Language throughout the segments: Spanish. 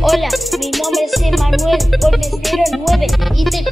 Hola, mi nombre es Emanuel, por 09 y te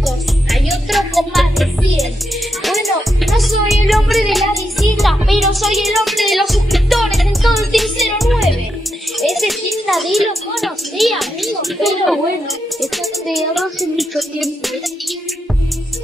cosa. Hay otro con más de 100. Bueno, no soy el hombre de la visita, pero soy el hombre de los suscriptores en todo el Team 09. Ese nadie lo conocía, amigo, pero bueno, está creado hace mucho tiempo.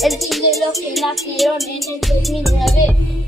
El team de los que nacieron en el 2009.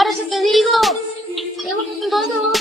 Ahora yo te digo, tengo todo.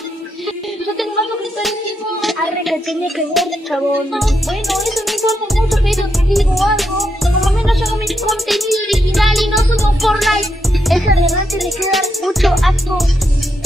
Yo tengo más suscriptores que vos. Arre que tiene que ver, chabón. Bueno, eso no importa mucho, pero te digo algo. Por lo menos yo hago mi contenido original y no subo Fortnite. Esa verdad se le queda mucho asco.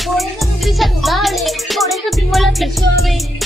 Por eso no soy saludable. Por eso tengo la piel suave.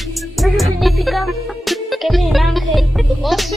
Eso significa que soy un ángel. ¿Vos?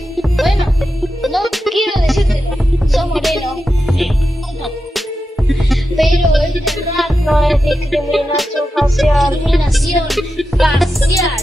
Discriminación facial. Discriminación facial.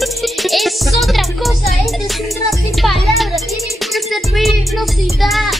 Es otra cosa. Este es de palabras. Tiene que ser velocidad.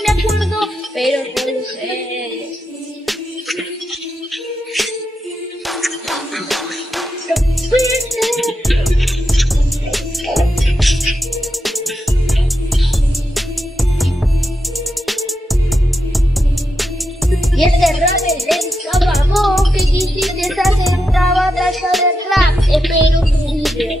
Y este rap es dedicado a vos que quisiste hacer una batalla de rap. Espero tu video.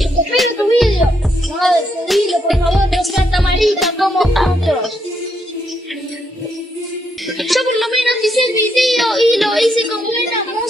Espero tu video. No video, por favor, no seas tan marica como otros. Yo por lo menos hice el video y lo hice con buena música.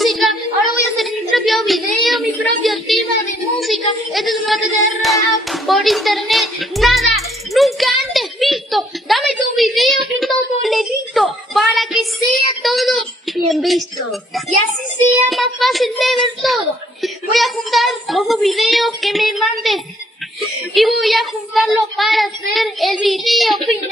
Ahora voy a hacer mi propio video, mi propio tema de música. Este es un batalla de rap por internet. Nada, nunca antes visto. Dame tu video con todo edito para que sea todo bien visto. Y así sea más fácil de ver todo. Voy a juntar los videos que me mandes.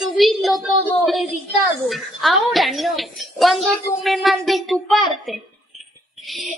Subirlo todo editado. Ahora no, cuando tú me mandes tu parte.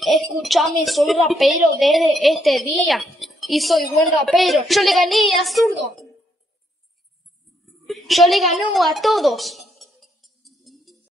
Escúchame, soy rapero desde este día. Y soy buen rapero. Yo le gané a zurdo. Yo le ganó a todos.